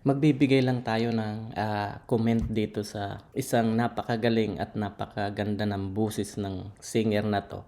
Magbibigay lang tayo ng ah, comment dito sa isang napakagaling at napakaganda ng busis ng singer na to.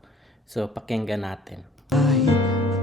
So pakinggan natin. Kahit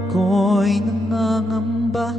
ako'y nangangamba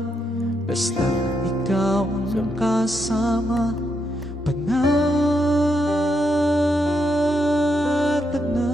Basta ikaw ang kasama Panatag na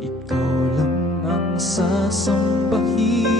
Ikaw lang ang sasambahin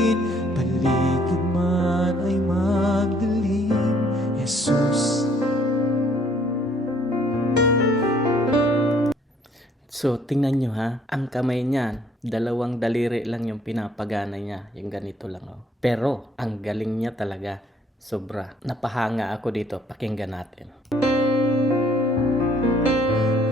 So tingnan nyo ha, ang kamay niyan, dalawang daliri lang yung pinapagana niya, yung ganito lang oh. Pero ang galing niya talaga, sobra. Napahanga ako dito, pakinggan natin.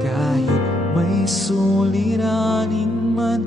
Kahit may suliranin man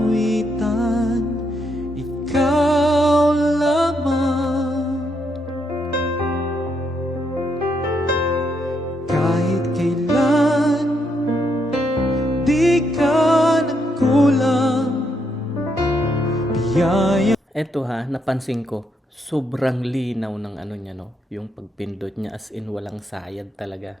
Biyaya Eto ha, napansin ko, sobrang linaw ng ano niya no, yung pagpindot niya as in walang sayad talaga.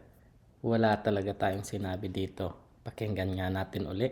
Wala talaga tayong sinabi dito. Pakinggan nga natin uli.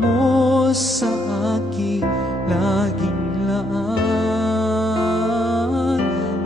mo sa aking laging laan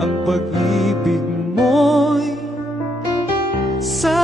Ang pag-ibig mo'y sa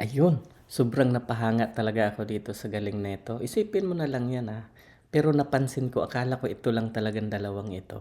Ayun, sobrang napahanga talaga ako dito sa galing neto. Isipin mo na lang yan ha. Pero napansin ko, akala ko ito lang talagang dalawang ito.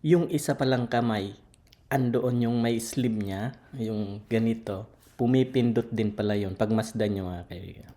Yung isa palang kamay, andoon yung may sleeve niya, yung ganito. Pumipindot din pala yun. Pagmasdan nyo mga kaibigan.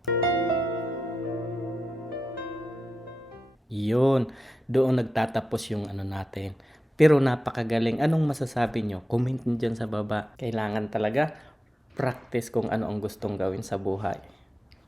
Yun, doon nagtatapos yung ano natin. Pero napakagaling. Anong masasabi nyo? Comment nyo dyan sa baba. Kailangan talaga practice kung ano ang gustong gawin sa buhay.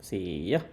See ya!